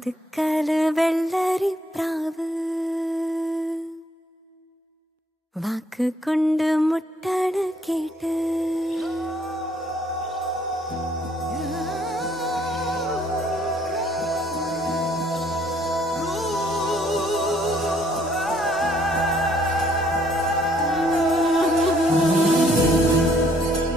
വാതുക്കല് വെള്ളരി പ്രാവ് വാക്ക് കൊണ്ട് മുട്ടാണ് കേട്ട്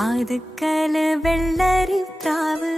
பாதுக்கல வெள்ளரி பிராவு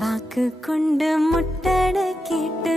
வாக்கு கொண்டு முட்டட கேட்டு.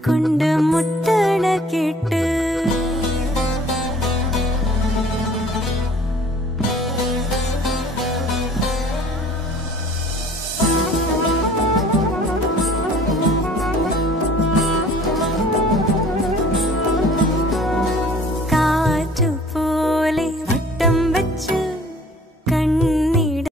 கொண்டு முட்டண கேட்டு